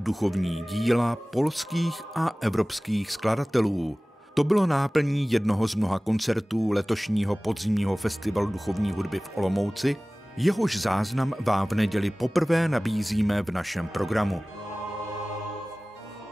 duchovní díla polských a evropských skladatelů. To bylo náplní jednoho z mnoha koncertů letošního podzimního festivalu duchovní hudby v Olomouci, jehož záznam vám v neděli poprvé nabízíme v našem programu.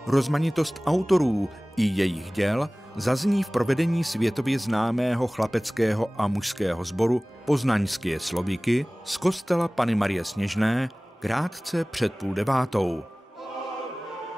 Rozmanitost autorů i jejich děl zazní v provedení světově známého chlapeckého a mužského sboru Poznaňské slovíky z kostela Pany Marie Sněžné krátce před půl devátou.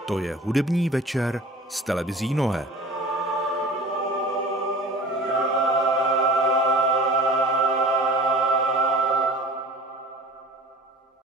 To je hudební večer z televizí Noé.